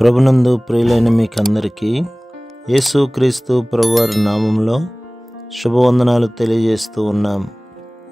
ప్రభునందు ప్రియులైన మీకందరికీ యేసుక్రీస్తు ప్రభువారి నామంలో శుభవందనాలు తెలియజేస్తూ ఉన్నాం.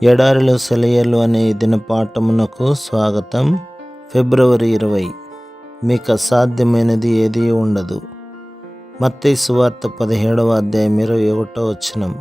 ఎడారిలో సెలయర్లు అనే దిన పాఠమునకు స్వాగతం. ఫిబ్రవరి ఇరవై. మీకు అసాధ్యమైనది ఏదీ ఉండదు. మత్తే సువార్త పదిహేడవ అధ్యాయం ఇరవై ఒకటో వచ్చినం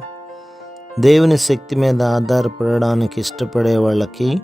దేవుని శక్తి మీద ఆధారపడడానికి ఇష్టపడే వాళ్ళకి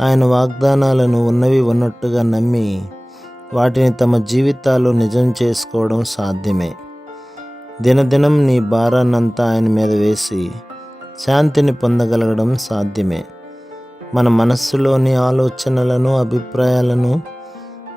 ఆయన వాగ్దానాలను ఉన్నవి ఉన్నట్టుగా నమ్మి వాటిని తమ జీవితాల్లో నిజం చేసుకోవడం సాధ్యమే. దినదినం నీ భారాన్నంతా ఆయన మీద వేసి శాంతిని పొందగలగడం సాధ్యమే. మన మనస్సులోని ఆలోచనలను అభిప్రాయాలను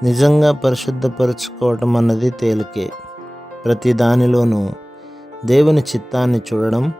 నిజంగా పరిశుద్ధపరచుకోవటం అన్నది తేలికే. ప్రతి దానిలోనూ దేవుని చిత్తాన్ని చూడడం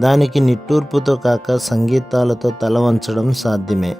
దానికి నిట్టూర్పుతో కాక సంగీతాలతో తల వంచడం సాధ్యమే.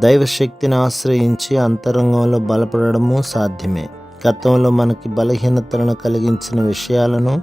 దైవశక్తిని ఆశ్రయించి అంతరంగంలో బలపడము సాధ్యమే. గతంలో మనకి బలహీనతలను కలిగించిన విషయాలను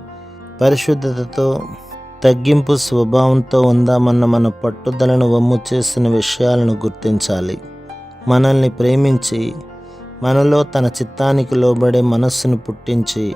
పరిశుద్ధతతో తగ్గింపు స్వభావంతో ఉందామన్న మన పట్టుదలను వమ్ము చేసిన విషయాలను గుర్తించాలి. మనల్ని ప్రేమించి మనలో తన చిత్తానికి లోబడే మనస్సును పుట్టించి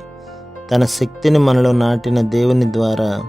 తన శక్తిని మనలో నాటిన దేవుని ద్వారా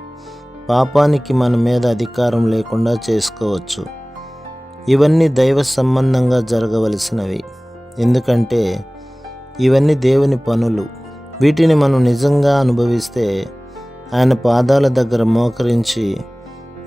పాపానికి మన మీద అధికారం లేకుండా చేసుకోవచ్చు. ఇవన్నీ దైవ సంబంధంగా జరగవలసినవి. ఎందుకంటే ఇవన్నీ దేవుని పనులు. వీటిని మనం నిజంగా అనుభవిస్తే ఆయన పాదాల దగ్గర మోకరించి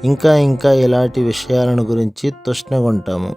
ఇంకా ఇంకా ఇలాంటి విషయాలను గురించి తృష్ణగొంటాము.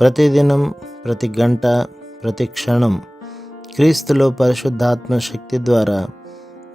ప్రతిదినం ప్రతి గంట ప్రతి క్షణం క్రీస్తులో పరిశుద్ధాత్మ శక్తి ద్వారా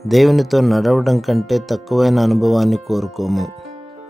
దేవునితో నడవడం కంటే తక్కువైన అనుభవాన్ని కోరుకోము.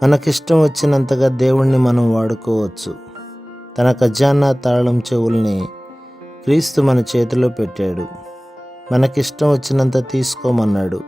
మనకిష్టం వచ్చినంతగా దేవుణ్ణి మనం వాడుకోవచ్చు. తన ఖజానా తాళం చెవుల్ని క్రీస్తు మన చేతిలో పెట్టాడు. మనకిష్టం వచ్చినంత తీసుకోమన్నాడు.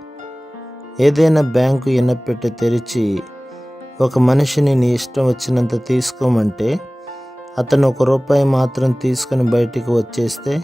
ఏదైనా బ్యాంకు ఎనపెట్టి తెరిచి ఒక మనిషిని నీ ఇష్టం వచ్చినంత తీసుకోమంటే అతను ఒక రూపాయి మాత్రం తీసుకుని బయటికి వచ్చేస్తే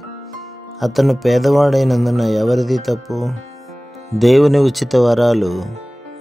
అతను పేదవాడైనందున ఎవరిది తప్పు? దేవుని ఉచిత వరాలు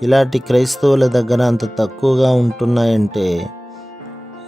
ఇలాంటి క్రైస్తవుల దగ్గర అంత తక్కువగా ఉంటున్నాయంటే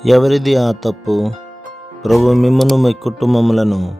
ఎవరిది ఆ తప్పు? ప్రభు మిమ్మను మీ కుటుంబములను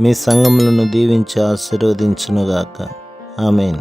మీ సంఘములను దీవించి ఆశీర్వదించునుగాక. ఆమెన్.